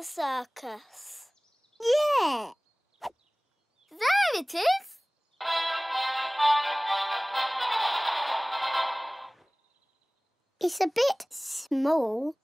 the circus? Yeah. There it is. It's a bit small.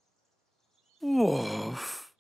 Woof.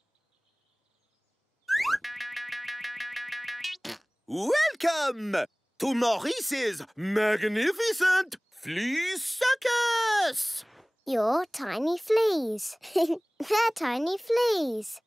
Welcome to Maurice's magnificent flea circus! You're tiny fleas. They're tiny fleas.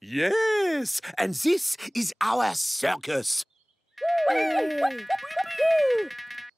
Yes, and this is our circus.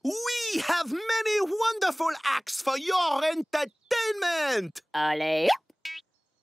We have many wonderful acts for your entertainment. Allez.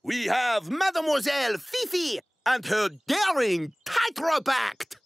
We have Mademoiselle Fifi and her daring tightrope act.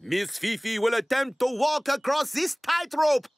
Miss Fifi will attempt to walk across this tightrope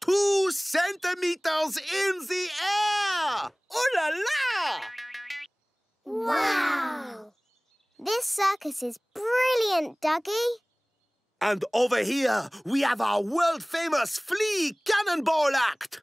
two centimeters in the air. Oh la la! Wow! This circus is brilliant, Duggee. And over here, we have our world famous flea cannonball act.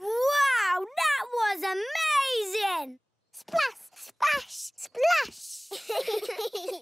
Wow, that was amazing! Splash, splash, splash.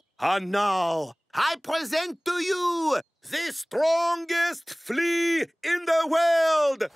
And now, I present to you the strongest flea in the world,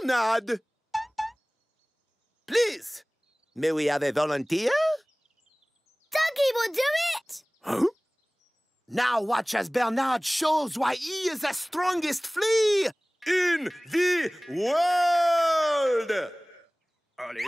Bernard. Please, may we have a volunteer? Duggee will do it! Huh? Now watch as Bernard shows why he is the strongest flea in the world. Allez.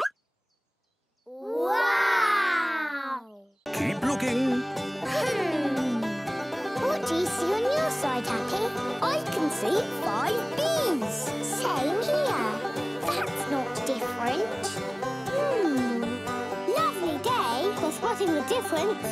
wow! Keep looking. Hmm. What do you see on your side, Happy? I can see five bees. Same spotting the difference.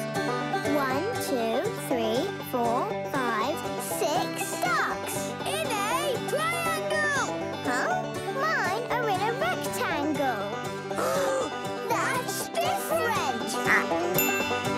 One, two, three, four, five, six ducks. In a triangle! Huh? Mine are in a rectangle. That's different.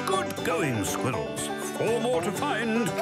Good going, squirrels. Four more to find.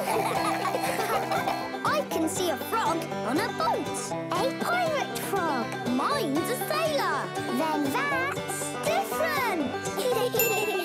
I can see a frog on a boat. A pirate frog. Mine's a sailor. Then that's different.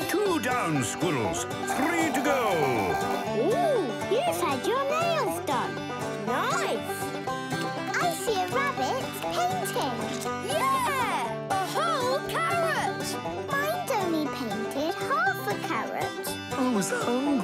Down, squirrels. Three to go. Ooh, you've had your nails done. Nice! I see a rabbit painting. Yeah! A whole carrot! Mine's only painted half a carrot. Oh, I was hungry,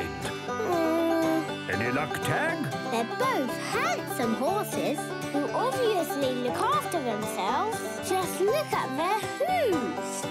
more. Mm, Any luck, Tag? they're both handsome horses who obviously look after themselves. Just look at their hooves.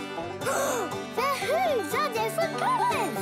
their hooves are different colours.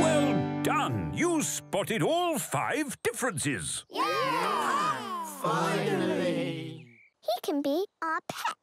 Well done. You spotted all five differences. Yeah! Finally. He can be our pet.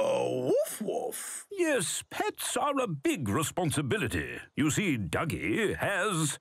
Oh, woof woof. Yes, pets are a big responsibility. You see, Duggee has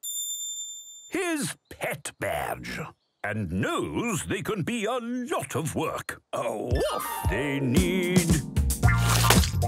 his pet badge and knows they can be a lot of work. Oh, woof. They need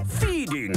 feeding,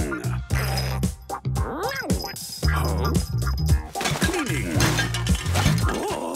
cleaning, exercising,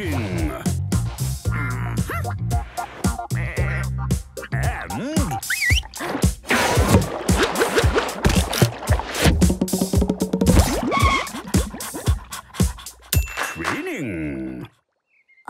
training.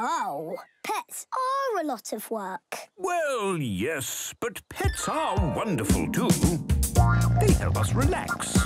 Oh, pets are a lot of work. Well, yes, but pets are wonderful too. They help us relax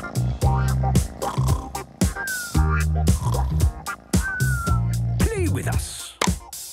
with us.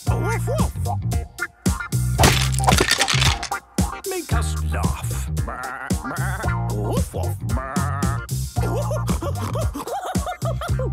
Woof woof. Make us laugh. Woof woof.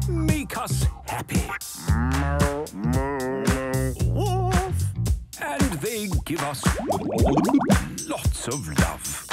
Make us happy. Woof. And they give us lots of love.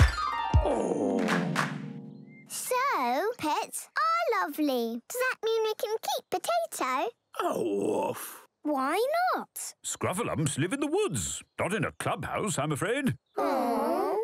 So, pets are lovely. Does that mean we can keep Potato? Oh, woof. Why not? Scruffalumps live in the woods, not in a clubhouse, I'm afraid. Aww.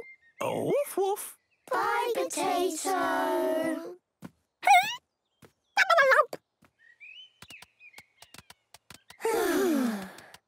Oh, woof, woof. Bye, Potato.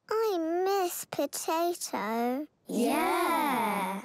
I miss Potato. Yeah.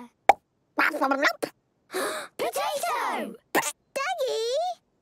Potato! Duggee!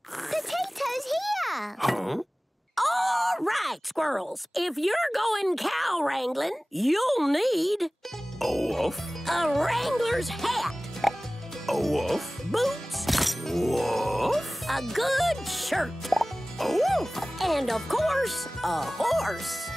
Potato's here! Huh? All right, squirrels. If you're going cow wrangling, you'll need Oh, woof. a wrangler's hat, A woof. boots, Woof. a good shirt, Oh, woof. and of course, a horse.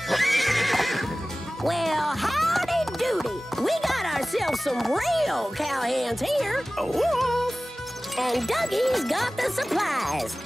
well, howdy doody. We got ourselves some real cowhands here, Oh, woof. and Duggee's got the supplies.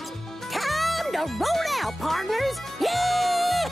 To roll out, partners. Yeah!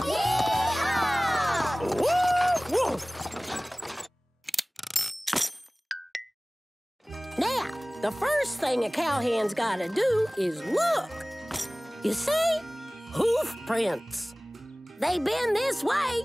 Yeehaw! Woof, woof. Now, the first thing a cowhand's gotta do is look. You see? Hoof prints. They been this way.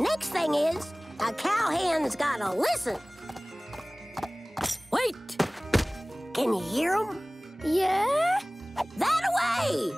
Next thing is, a cowhand's gotta listen. Wait. Can you hear them? Yeah? That away!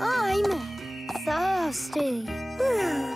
I'm thirsty.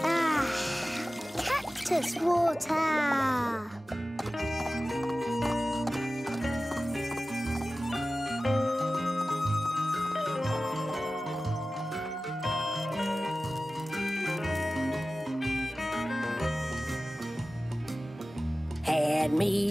Ah, cactus water.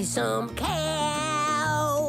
Some cows,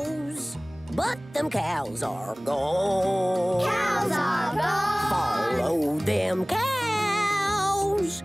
but them cows are gone. Cows are gone. Follow them cows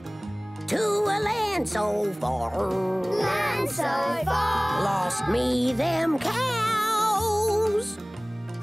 to a land so far. Land so far. Lost me them cows.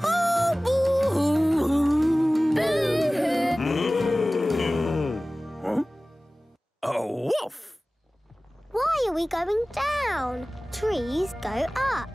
Oh, boo-hoo. Oh, hmm? woof. Why are we going down? Trees go up.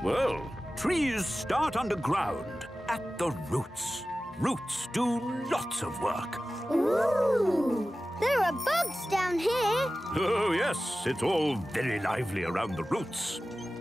Well, trees start underground, at the roots. Roots do lots of work. Ooh. There are bugs down here. Oh, yes, it's all very lively around the roots.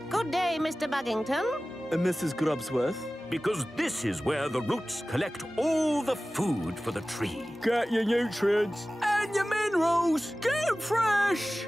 Good day, Mr. Buggington. Uh, Mrs. Grubsworth, Because this is where the roots collect all the food for the tree. get your nutrients and your minerals. Get 'em fresh.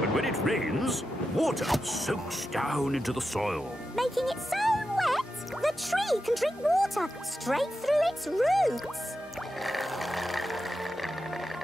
But when it rains, water soaks down into the soil. Making it so wet, the tree can drink water straight through its roots.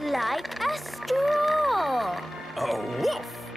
Like a straw. Oh, woof.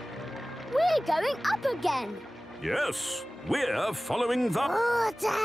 We're going up again. Yes, we're following the... Water!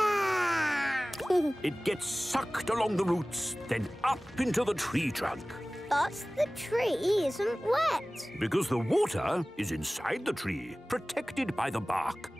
It gets sucked along the roots, then up into the tree trunk. But the tree isn't wet. Because the water is inside the tree, protected by the bark.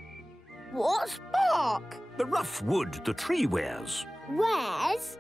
What's bark? The rough wood the tree wears. Wears?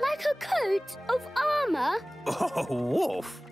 Like a coat of armour? Oh, woof.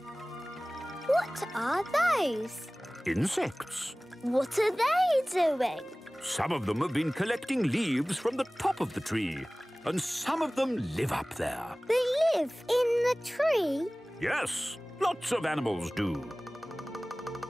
What are those? Insects. What are they doing? Some of them have been collecting leaves from the top of the tree, and some of them live up there. They live in the tree. Yes, lots of animals do.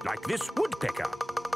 Like this woodpecker.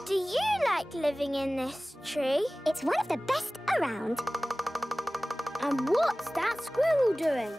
Do you like living in this tree? It's one of the best around. And what's that squirrel doing?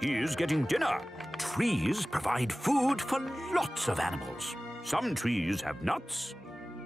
He is getting dinner. Trees provide food for lots of animals. Some trees have nuts,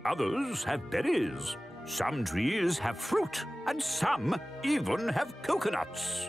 others have berries. Some trees have fruit, and some even have coconuts.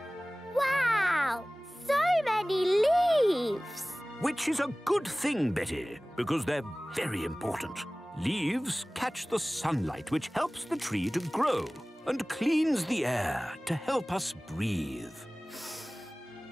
Wow! So many leaves! Which is a good thing, Betty, because they're very important. Leaves catch the sunlight, which helps the tree to grow and cleans the air to help us breathe.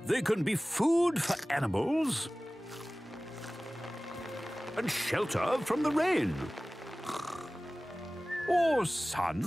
They can be food for animals and shelter from the rain. Or sun.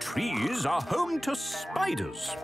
Trees are home to spiders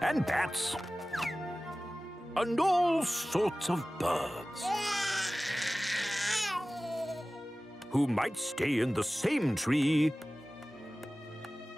and bats and all sorts of birds who might stay in the same tree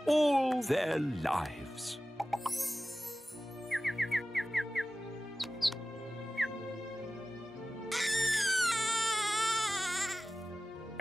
all their lives.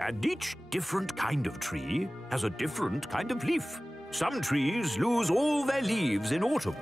And each different kind of tree has a different kind of leaf. Some trees lose all their leaves in autumn,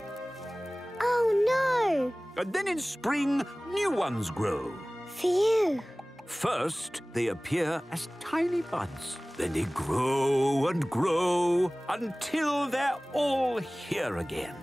Oh no! and then in spring, new ones grow. no! Phew! First, they appear as tiny buds. Then they grow and grow until they're all here again.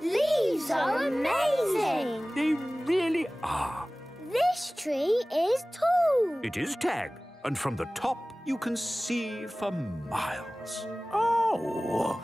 Leaves are amazing! They really are. This tree is tall. It is Tag, and from the top you can see for miles. Oh,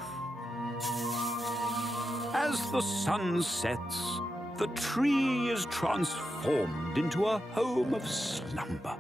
As the sun sets, the tree is transformed into a home of slumber,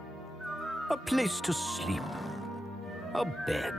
a place to sleep, a bed,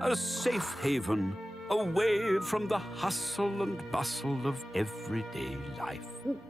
a safe haven away from the hustle and bustle of everyday life.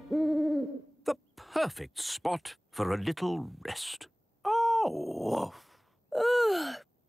The perfect spot for a little rest. Oh.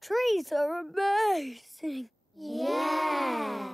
Trees are amazing. Yeah.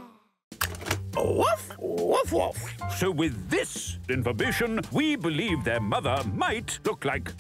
Woof, woof, woof. So, with this information, we believe their mother might look like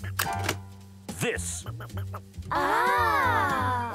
this. Ah!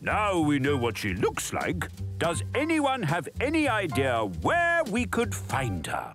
Now we know what she looks like. Does anyone have any idea where we could find her?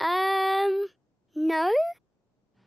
Um, no?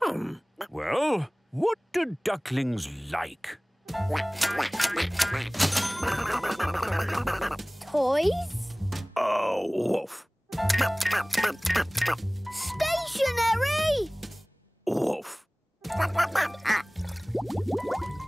Um, Well, what do ducklings like? Toys? Oh, woof, Stationery? woof.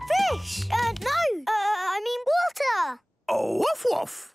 Fish? Uh, no. Uh, I mean water. Oh, woof, woof.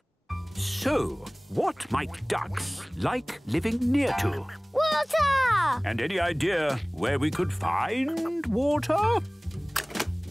So, what might ducks like living near to? Water! And any idea where we could find water?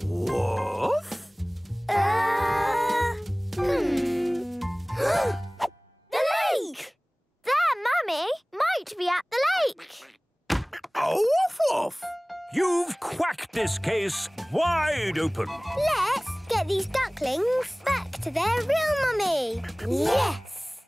Woof. Uh, hmm. the lake! There, Mummy. Might be at the lake. Oh, woof, woof. You've quacked this case wide open. Let's get these ducklings back to their real mummy. Yes.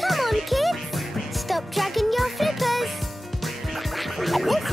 Come on, kids. Stop dragging your flippers. This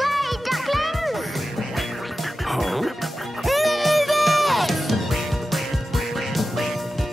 way, ducklings. Move it!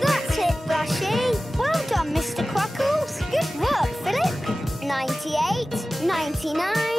That's it, Brushy. Well done, Mr. Cruckles. Good work, Philip. 98, 99,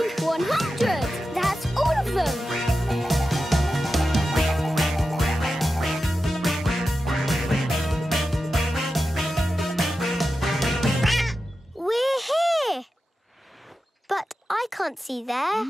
I can't see there.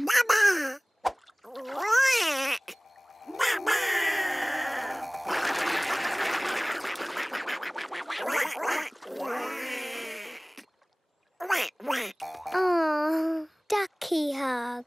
Oh, ducky hug.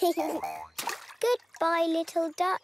Goodbye, little duck.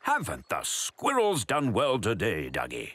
Haven't the squirrels done well today, Duggee?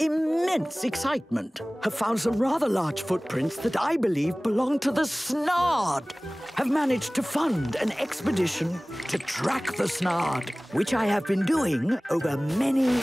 Immense excitement. Have found some rather large footprints that I believe belong to the Snard. Have managed to fund an expedition to track the Snard, which I have been doing over many,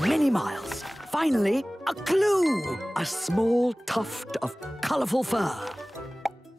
many miles. Finally, a clue! A small tuft of colourful fur.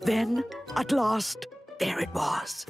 Then, at last, there it was.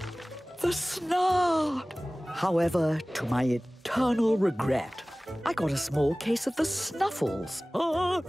The Snard! However, to my eternal regret, I got a small case of the snuffles. Ah!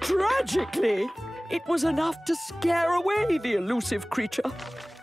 Tragically, it was enough to scare away the elusive creature.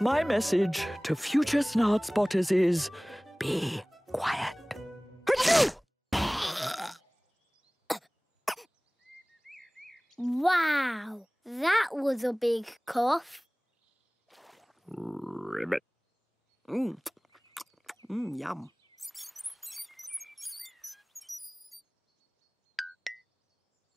My message to future Snard spotters is be quiet. Wow, that was a big cough. Ribbit. Mmm. Mmm, yum.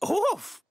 Oof.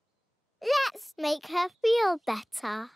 Let's make her feel better.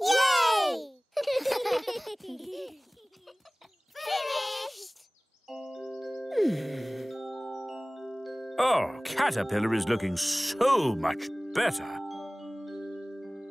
Yay! Finished! Hmm. Oh, Caterpillar is looking so much better.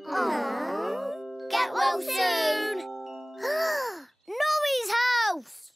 Aww. Get well soon! Norrie's house!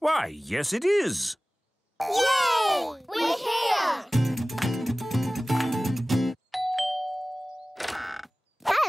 Why, yes, it is. Yay! We're here!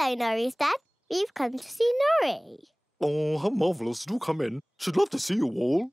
Hello, Norrie's dad. We've come to see Norrie. Oh, how marvellous. Do come in. Should love to see you all.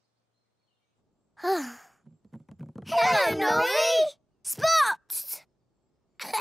Hello, Norrie! Spots!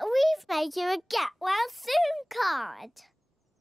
We've made you a get well soon card.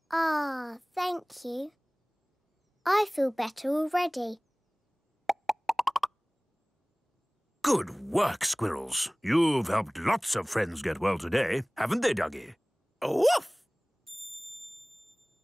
Ah, thank you. I feel better already. Good work, Squirrels. You've helped lots of friends get well today, haven't they, Duggee? Woof!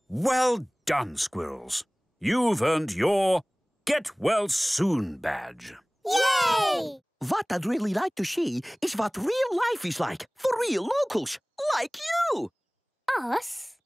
Well done, Squirrels. You've earned your Get Well Soon badge. Yay! What I'd really like to see is what real life is like for real locals, like you. Us?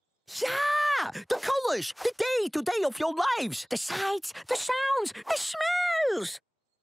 Yeah, the colors, the day-to-day of your lives, the sights, the sounds, the smells.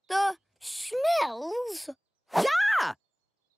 The smells? Yeah,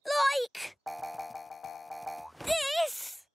Like... this?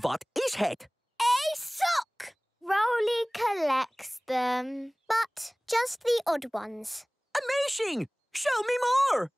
what is it? A sock! Roly collects them, but just the odd ones. Amazing! Show me more.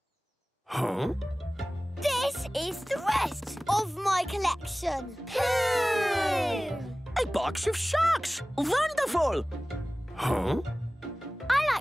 Huh? This is the rest of my collection. Pooh! A box of socks. Wonderful. Huh?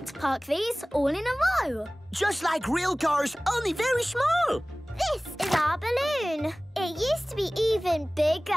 I like to park these all in a row. Just like real cars, only very small. This is our balloon. It used to be even bigger.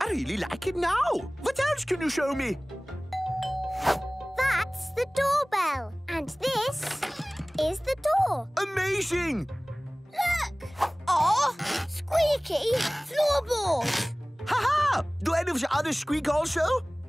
I really like it now. What else can you show me? That's the doorbell. And this is the door. Amazing! Look! Oh, squeaky floorboard. Ha ha! Do any of the others squeak also?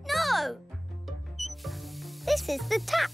No. This is the tap.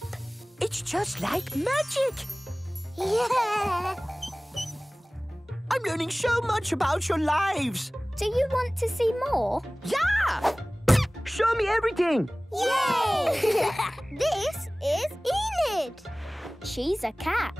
It's just like magic. Yeah. I'm learning so much about your lives. Do you want to see more? Yeah! Show me everything. Yay! this is Enid. She's a cat.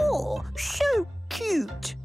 Oh, so cute.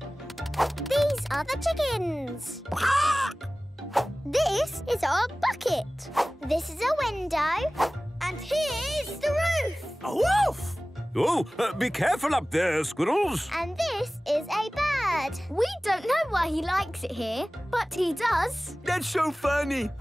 These are the chickens. this is our bucket. This is a window. And here's the roof. A wolf! Oh, uh, be careful up there, Squirrels. And this is a bird. We don't know why he likes it here, but he does. That's so funny.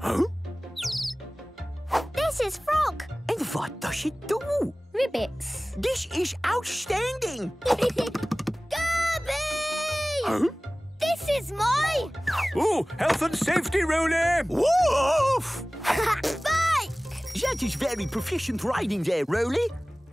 Huh? This is Frog. And what does it do? Ribbits. This is outstanding. my Oh, health and safety, Roly. Wolf! bike. That is very proficient riding there, Roly.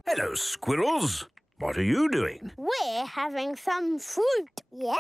Hello, Squirrels. What are you doing? We're having some fruit. Yeah.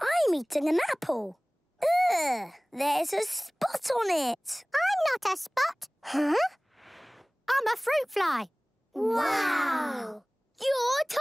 I'm eating an apple. Ugh, there's a spot on it. I'm not a spot. Huh? I'm a fruit fly. Wow. You're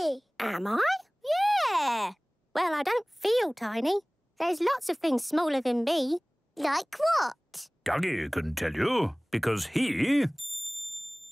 tiny. Am I? Yeah. Well, I don't feel tiny. There's lots of things smaller than me. Like what? Duggee can tell you, because he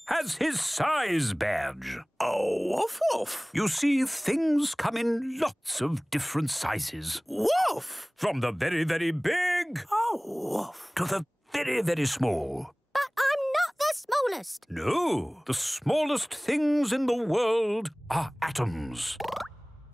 has his size badge. Oh, woof woof. You see, things come in lots of different sizes. Woof! From the very, very big Oh, woof. to the very, very small. But I'm not the smallest. No, the smallest things in the world are atoms.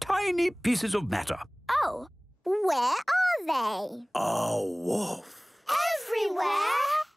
Tiny pieces of matter. Oh, where are they? Oh, woof. Everywhere.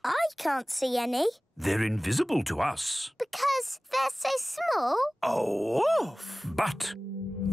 I can't see any They're invisible to us. because they're so small. Oh, woof. But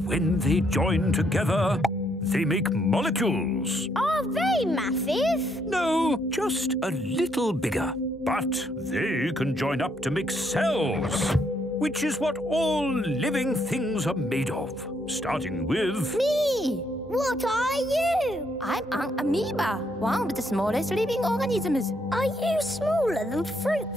when they join together, they make molecules. Are they massive? No, just a little bigger. But they can join up to make cells, which is what all living things are made of. Starting with. Me. What are you? I'm an amoeba, one of the smallest living organisms. Are you smaller than fruit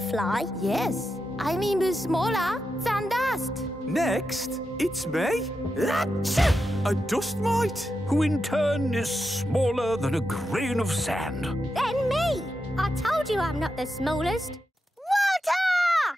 fly? Yes, I'm even smaller than dust. Next, it's me. A dust mite. Who in turn is smaller than a grain of sand. Then me. I told you I'm not the smallest. Water!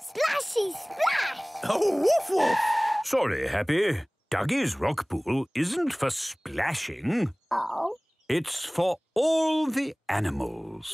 Splashy splash! Oh, woof woof! Sorry, Happy. Duggee's rock pool isn't for splashing. Oh. It's for all the animals.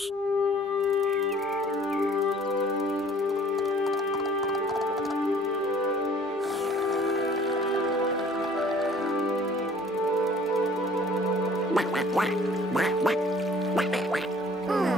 Hmm.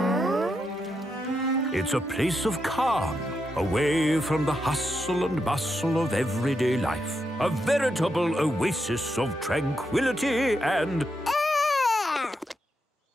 It's a place of calm, away from the hustle and bustle of everyday life. A veritable oasis of tranquility and Air!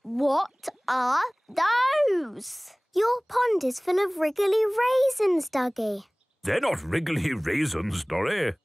What are those? Your pond is full of wriggly raisins, Duggee. they're not wriggly raisins, Dory.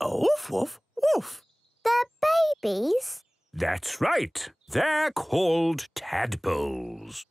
Oh, woof woof woof! They're babies. That's right. They're called tadpoles.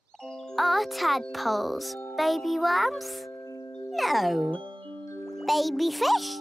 Are tadpoles baby worms? No. Baby fish?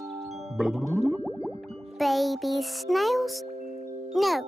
Baby snails? No.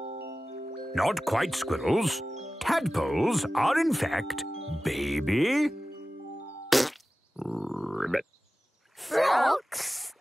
Not quite squirrels. Tadpoles are, in fact, baby. Frogs?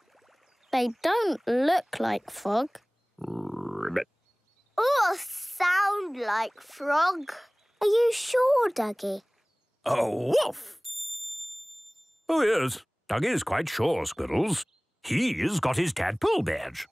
They don't look like frog. Or sound like frog. Are you sure, Duggee? Oh, wolf! Oh, yes. Duggee is quite sure, squirrels. He's got his tadpole badge.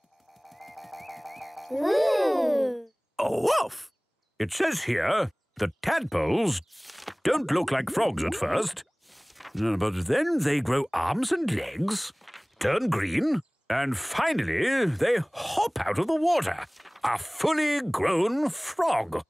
Ooh. Oh, woof! It says here that tadpoles don't look like frogs at first, uh, but then they grow arms and legs, turn green, and finally they hop out of the water. A fully grown frog.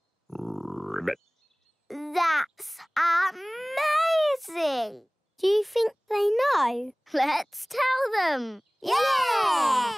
That's amazing! Do you think they know? Let's tell them! Yeah!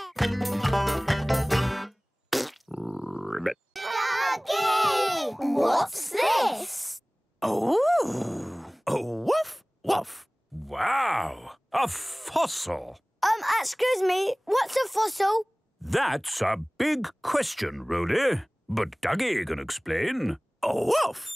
Duggee! What's this? Oh! A woof woof! Wow, a fossil. Um, excuse me, what's a fossil? That's a big question, Roly. But Duggee can explain. A woof!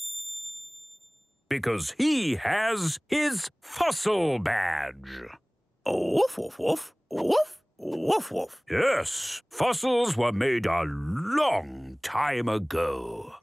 Because he has his fossil badge. Woof woof woof! Woof woof woof! Yes, fossils were made a long time ago.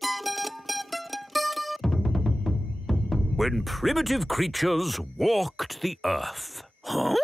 When primitive creatures walked the earth. Huh?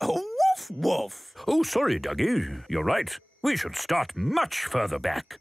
Oh, woof woof! Oh, sorry, Duggee. You're right. We should start much further back.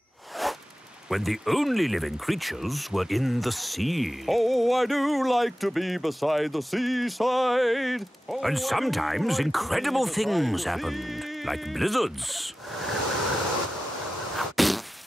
When the only living creatures were in the sea. Oh, I do like to be beside the seaside. Oh, And sometimes like incredible things happened, like blizzards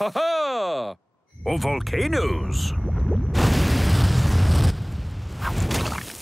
Ha ha! or volcanoes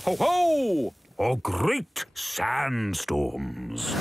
Ho ho! or great sandstorms.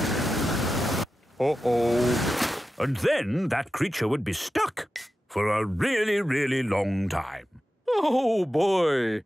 Uh oh. And then that creature would be stuck for a really, really long time. Oh boy.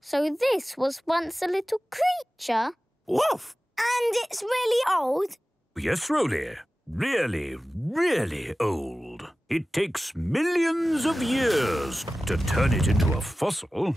So this was once a little creature? Woof! And it's really old. Yes, Roly. Really, really old. It takes millions of years to turn it into a fossil.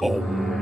Hail,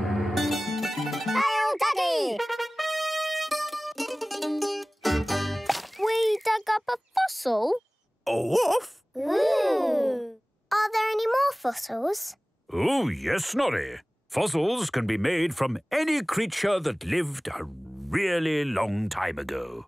Oh! Ooh. Are there any more fossils? Oh, yes, Norrie. Fossils can be made from any creature that lived a really long time ago.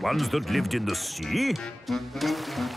Ones that lived in the sea,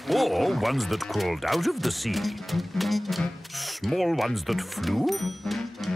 or ones that crawled out of the sea. Small ones that flew,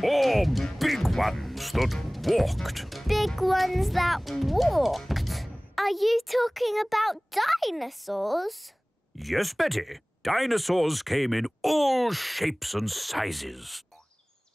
or big ones that walked. Big ones that walked. Are you talking about dinosaurs? Yes, Betty. Dinosaurs came in all shapes and sizes.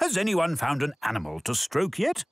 Has anyone found an animal to stroke yet?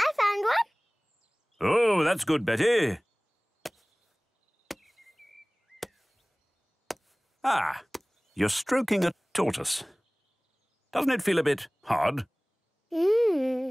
I found one. Oh, that's good, Betty. Ah, you're stroking a tortoise. Doesn't it feel a bit hard? Hmm.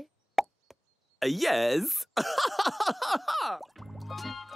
yes.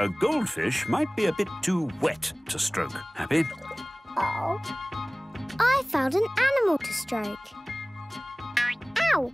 A goldfish might be a bit too wet to stroke, Happy. Oh. I found an animal to stroke. Ow!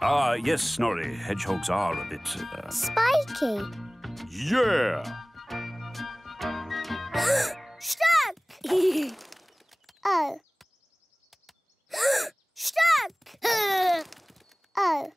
Ah, yes, Snorri. Hedgehogs are a bit. Uh... Spiky. yeah. Stuck! Oh. Stuck! Oh.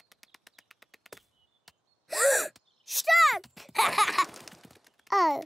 Stuck! Oh.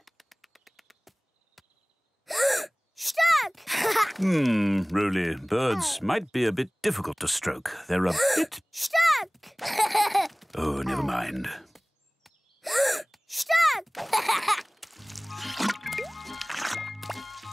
Stuck! Hmm, Roly, birds might be a bit difficult to stroke. They're a bit. Stuck! Oh, never mind. Stuck!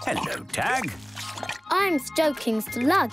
Hello, Tag. I'm stroking Slug.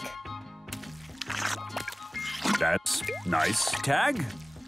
That's nice, Tag.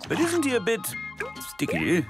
But isn't he a bit sticky?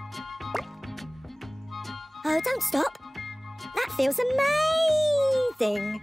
Oh, don't stop. That feels amazing.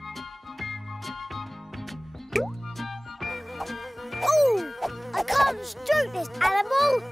Oh, I can't stroke this animal.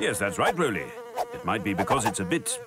Yes, that's right, Roly. It might be because it's a bit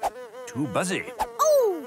too buzzy, Oh,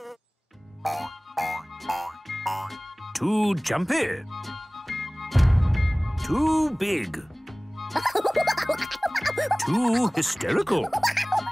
too jumpy, too big, too hysterical,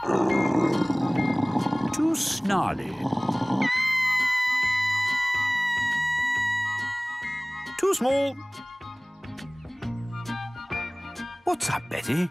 snarly, too small. What's up, Betty?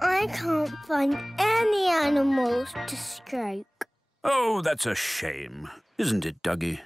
I can't find any animals to stroke. Oh, that's a shame, isn't it, Duggee?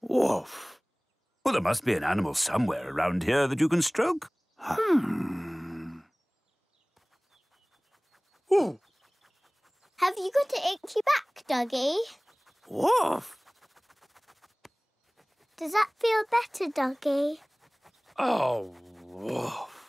Woof. Well, there must be an animal somewhere around here that you can stroke. Hmm. Ooh. Have you got an itchy back, Duggee? Woof. Does that feel better, Duggee? Oh, woof.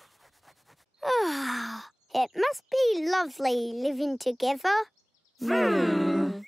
it must be lovely living together. Hmm.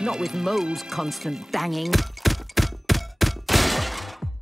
Not with Mole's constant banging.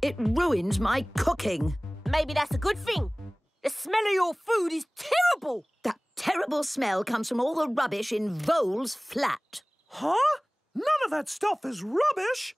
It ruins my cooking. Maybe that's a good thing. The smell of your food is terrible. That terrible smell comes from all the rubbish in Vole's flat. Huh? None of that stuff is rubbish.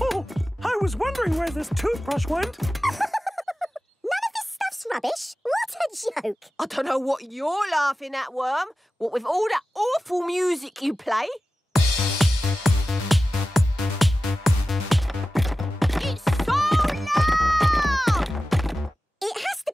Oh, I was wondering where this toothbrush went. None of this stuff's rubbish. What a joke. I don't know what you're laughing at, Worm. What with all that awful music you play?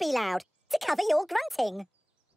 Be loud to cover your grunting.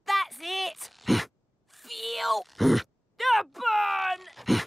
That's it. Feel the burn.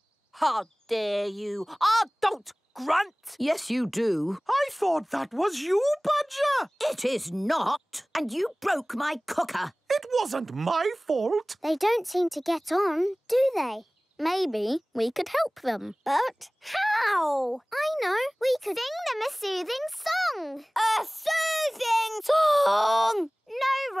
How dare you? I don't grunt. Yes, you do. I thought that was you, Badger. It is not. And you broke my cooker. It wasn't my fault. They don't seem to get on, do they? Maybe we could help them. But how? I know. We could sing them a soothing song. A soothing song! No,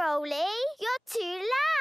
Roly. You're too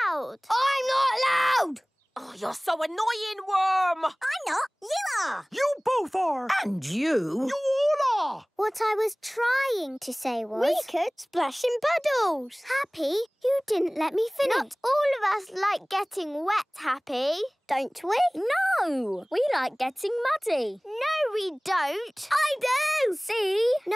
loud. I'm not loud! Oh, you're so annoying, Worm. I'm not. You are. You both are. And you? You all are. What I was trying to say was... We could splash in puddles. Happy, you didn't let me finish. Not all of us like getting wet, Happy. Don't we? No, we like getting muddy. No, we don't. I do! See? No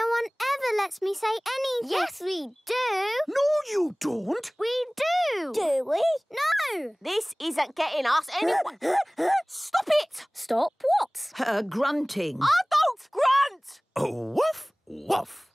one ever lets me say anything. Yes, we do. No, you don't. We do. Do we? No. This isn't getting us anywhere. Stop it! Stop what? Her grunting. I don't grunt! Oh, woof, woof.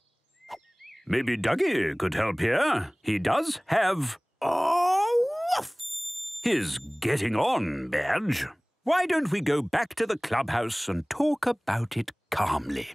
Maybe Duggee could help here. He does have Oh, woof. His getting on badge. Why don't we go back to the clubhouse and talk about it calmly?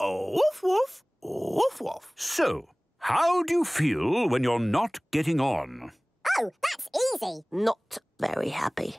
Oh, woof, woof. Woof, woof. So, how do you feel when you're not getting on? Oh, that's easy. Not very happy.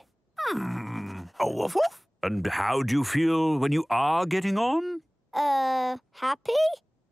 Oh, woof, woof. And how do you feel when you are getting on? Uh, happy?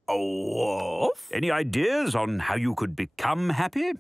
Oh, woof. Any ideas on how you could become happy?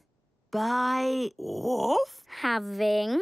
By Woof? having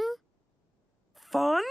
Fun?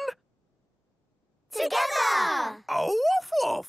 together. Oh, woof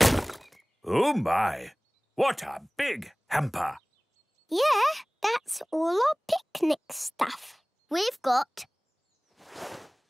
woof. Oh my! What a big hamper! Yeah, that's all our picnic stuff. We've got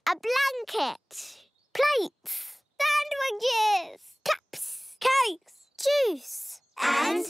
a blanket, plates, sandwiches, cups, cakes, juice, And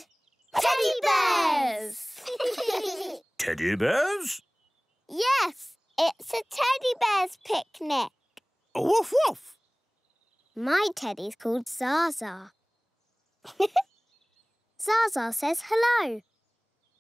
teddy bears. Teddy bears? yes, it's a teddy bear's picnic. Woof woof. My teddy's called Zaza. Zaza says hello.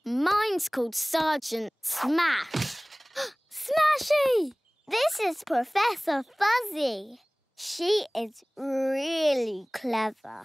Mine's called Sergeant Smash. Smashy! This is Professor Fuzzy. She is really clever.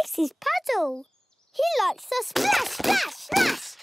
This is Puddle. He likes to splash, splash, splash.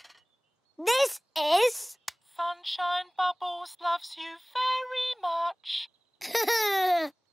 This is... Sunshine Bubbles loves you very much.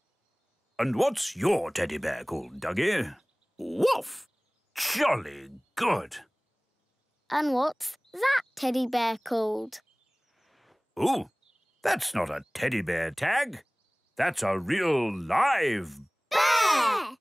And what's your teddy bear called, Duggee? Woof. Jolly good. and what's that teddy bear called? Ooh, that's not a teddy bear tag. That's a real live. Bear!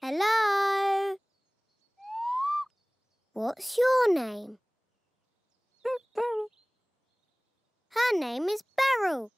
Hello? What's your name? Her name is Beryl.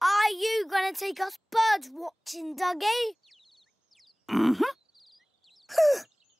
Are you going to take us bird watching, Duggee? Mm-hmm.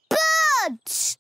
Birds!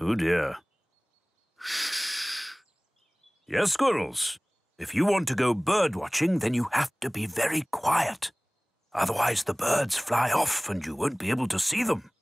Oh dear. Shh. Yes, squirrels. If you want to go bird watching, then you have to be very quiet. Otherwise the birds fly off and you won't be able to see them.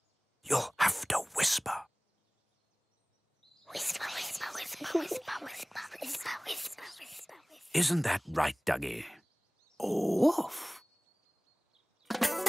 You'll have to whisper. Whisper, whisper, whisper, whisper, whisper, whisper, whisper, whisper. Isn't that right, Duggee? Oof. woof.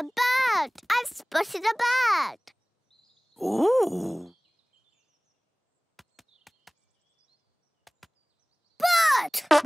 A bird! I've spotted a bird! Ooh. Bird!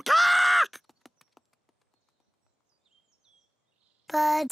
Bird.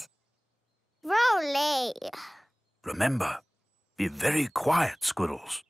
Roly. Remember, be very quiet, squirrels,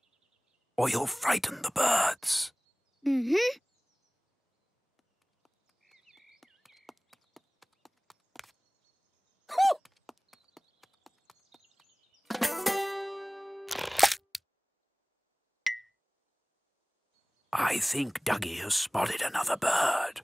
or you'll frighten the birds. Mm-hmm. I think Duggee has spotted another bird.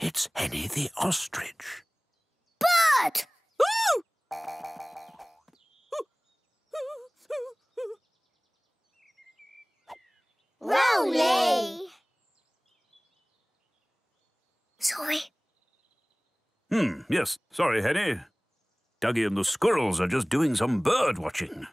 It's Henny the ostrich. Bird! Roly! Sorry. Hmm, yes, sorry, Henny. Duggee and the squirrels are just doing some bird watching.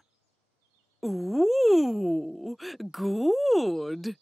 Ooh. Good.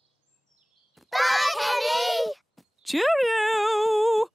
Bye, Henny! Cheerio.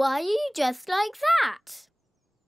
Why are you just like that?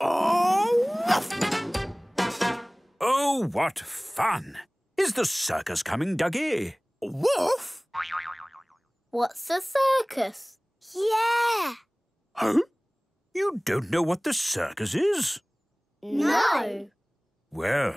Oh, Oh, what fun! Is the circus coming, Duggee? woof. What's a circus? Yeah. Huh? You don't know what the circus is? No. Well,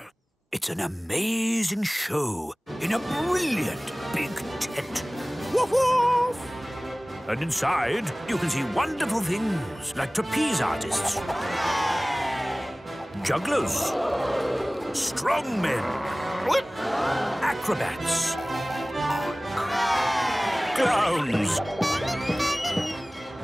it's an amazing show in a brilliant big tent. Woof woof. And inside, you can see wonderful things like trapeze artists, jugglers, strongmen, acrobats, clowns,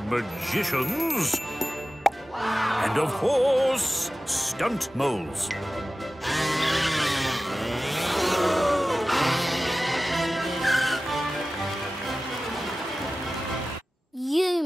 magicians, and of course, stunt moles.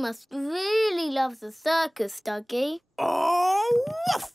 Must really love the circus, Duggee. Oh, woof!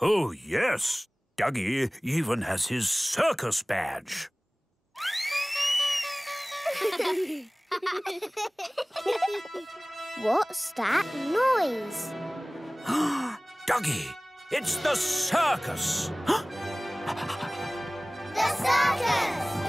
Oh, yes. Duggee even has his circus badge. What's that noise? Duggee, it's the circus. The circus!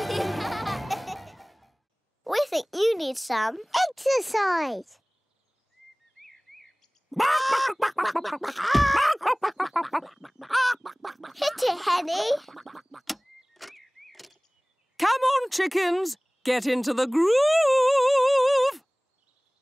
We think you need some exercise. Hit it, Henny. Come on, chickens. Get into the groove.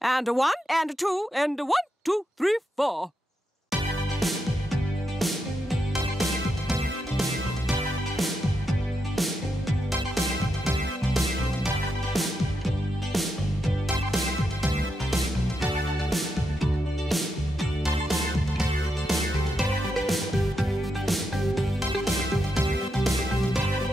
And a one, and a two, and a one, two, three, four.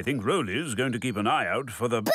I think Roly's going to keep an eye out for the... Bird!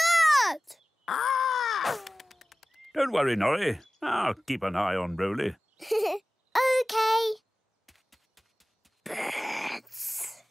Ah! Don't worry, Norrie. I'll keep an eye on Roly. okay. Birds.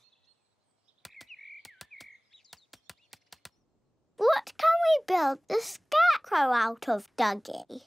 What can we build the scarecrow out of, Duggee?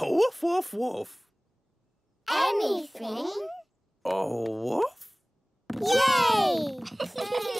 Woof, woof, woof. Anything? Oh, woof? Yay!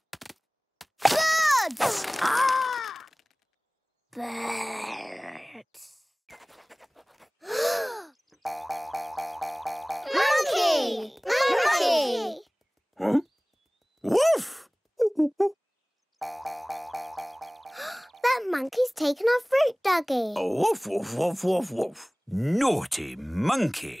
woof, woof, woof, woof, woof. Naughty monkey.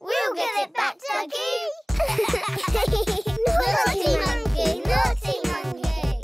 We'll get it back, Duggee. naughty monkey, naughty monkey.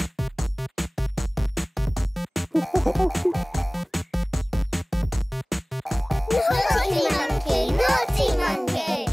naughty monkey, naughty monkey.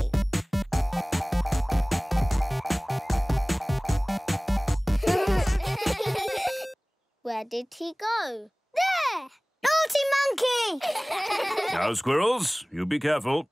Where did he go? There! Naughty monkey! Now, squirrels, you be careful.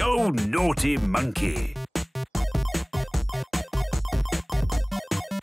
Oh, naughty monkey.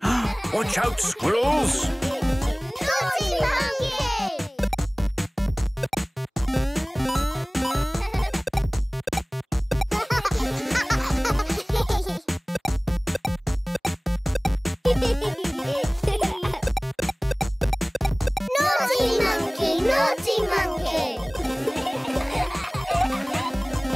Watch out, squirrels! Naughty monkey!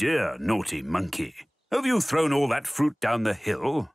Dear, naughty monkey. Have you thrown all that fruit down the hill?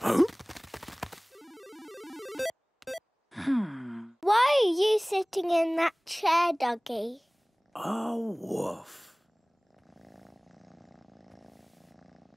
Huh? Hmm. Why are you sitting in that chair, Duggee? A wolf.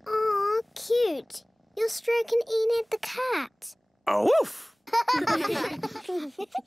Aw, cute. You're stroking Enid the cat. A wolf.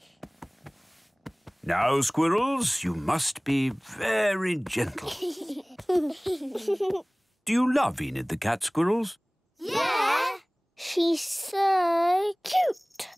Now, squirrels, you must be very gentle. Do you love Enid the cat, squirrels? Yeah. She's so cute.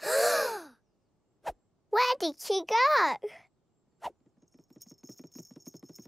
Where did she go?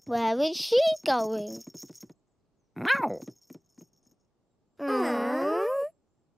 Where is she going? Meow. Mm.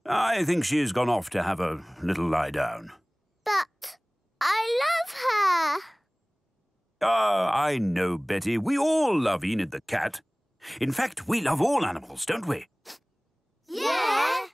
I think she's gone off to have a little lie down. But I love her. Ah, I know, Betty. We all love Enid the cat. In fact, we love all animals, don't we? Yeah.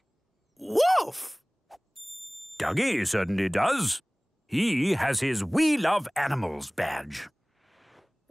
Wolf. Duggee certainly does. He has his We Love Animals badge.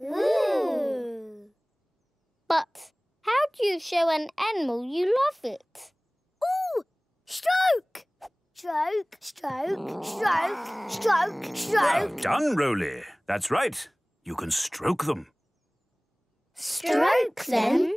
Ooh. But how do you show an animal you love it? Ooh, stroke. Stroke, stroke, stroke, stroke, Well stroke. done, Roly. That's right. You can stroke them. Stroke them?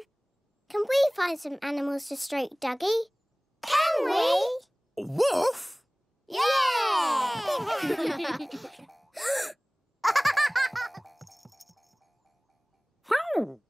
Can we find some animals to stroke, Duggee? Can we? A wolf. Yeah!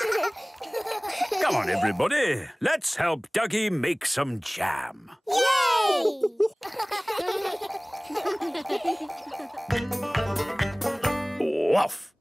Come on, everybody. Let's help Duggee make some jam. Yay! Woof.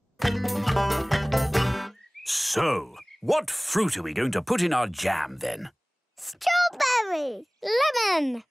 So, what fruit are we going to put in our jam then? Strawberry, lemon,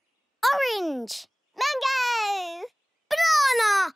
orange, mango, banana.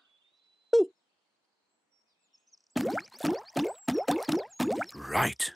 Right.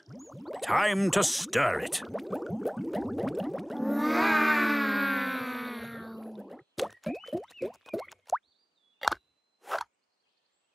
Time to stir it.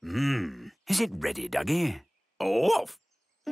Mmm. Is it ready, Duggee? Wolf.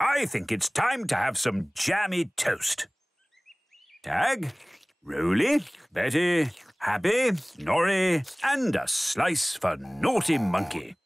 I think it's time to have some jammy toast. Tag, Roly, Betty, Happy, Norrie, and a slice for Naughty Monkey.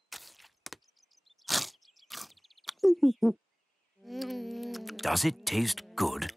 Does it taste good?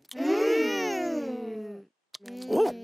Oh.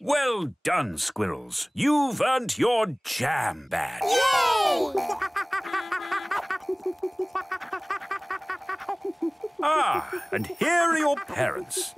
Well done, squirrels. You've earned your jam badge. Ah, and here are your parents.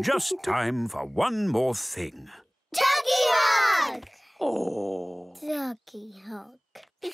Just time for one more thing. Duggee hug! Oh. Duggee hug.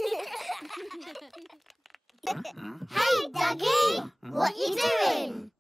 Hey, Duggee, what you doing?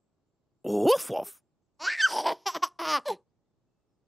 Woof woof.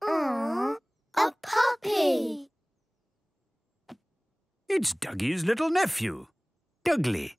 Aww, a puppy. It's Duggee's little nephew, Dougley.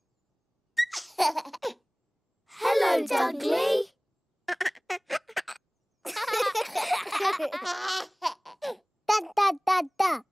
Hello, Duggee. da da da da.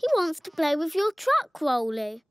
He wants to play with your truck, Roly.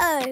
Oh.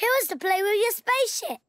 Who wants to play with your spaceship?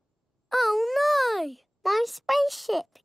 oh no! My spaceship.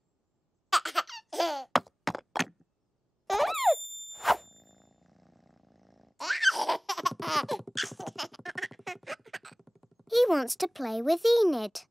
he wants to play with Enid.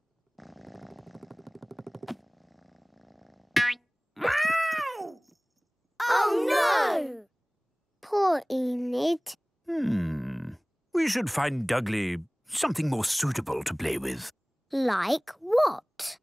Oh no! Poor Enid. Hmm. We should find Dougley something more suitable to play with. Like what?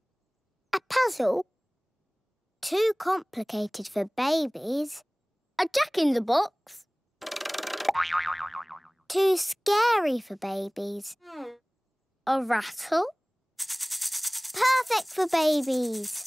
A puzzle? Too complicated for babies. A jack in the box. Too scary for babies. A rattle. Perfect for babies.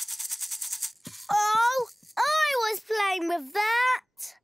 Oh, I was playing with that.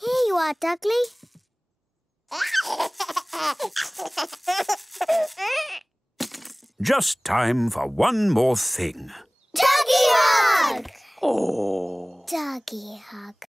Here you are, Dudley. Just time for one more thing. Duggee hug! Oh. Duggee hug.